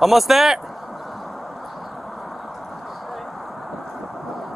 Almost there.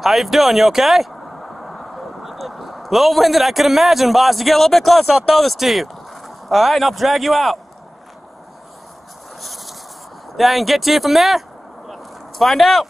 How you doing? You okay? A little winded, I could imagine, boss. You get a little bit closer, I'll throw this to you. All right, and I'll drag you out. Yeah, I can get to you from there? Let's find out.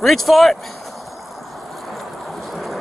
Reach for it.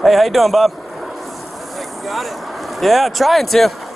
Hey, how you doing, bub? You got it. Yeah, trying to.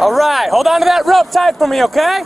All right, hold on to that rope tight for me, okay?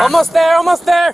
Almost there, almost there.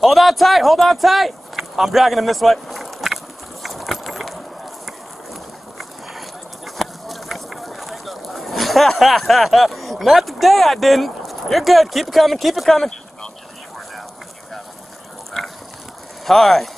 Hold on tight, hold on tight. I'm dragging him this way. Not today, I didn't. You're good. Keep it coming, keep it coming. All right.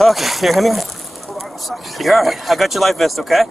Okay, here, come here. Hold on a second. You're all right. I got your life vest, okay?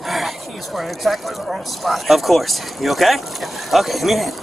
My keys were in exactly the wrong spot. Of course. You okay? Okay, give me your hand.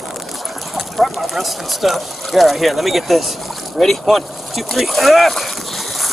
Prep my wrist and stuff. You're all right, here. Let me get this. Ready? One, two, three. Ah!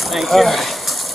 Thank you. All right.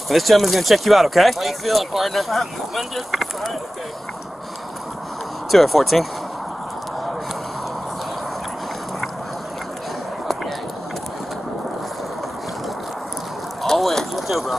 This gentleman's gonna check you out, okay? How you feeling, partner? I'm winded. Fine. Okay. Two or fourteen. Always. You too, bro.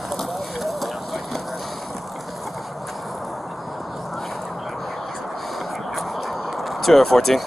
Two fourteen.